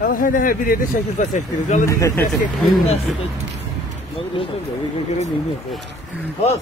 Ama hələ hər bir yerdə şəkil də çəkdirir. Allah bir yerdə çəkdirir. Bak.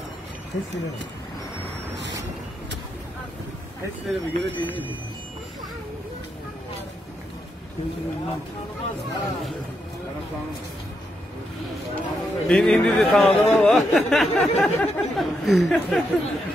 Hepsine göre değil. İn, İngilizce tanıdım ama.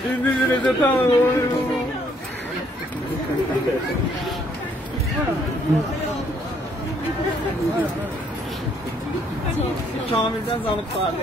İngilizce tanıdım. Kamil'den zanıp vardı.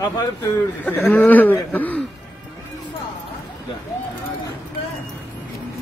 Aparıp dövürdü seni.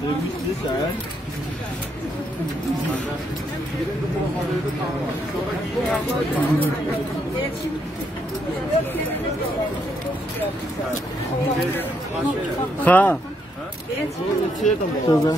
Sevmişti sen. Ha. Güzel.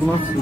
Bu nasıl?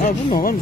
Ha bu ne lan?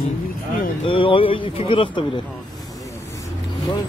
Ee, iki kırık da bile. Böyle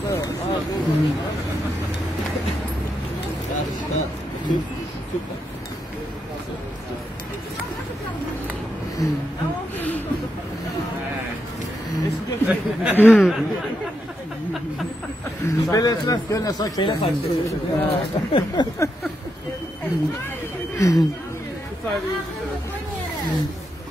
esnaf. Böyle saç. Böyle saç.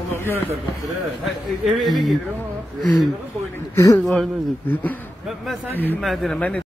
Onu göre de Evi evi gelir ama boyuna gelir. Aynen. Ben, ben sana dedim, deyirəm, mən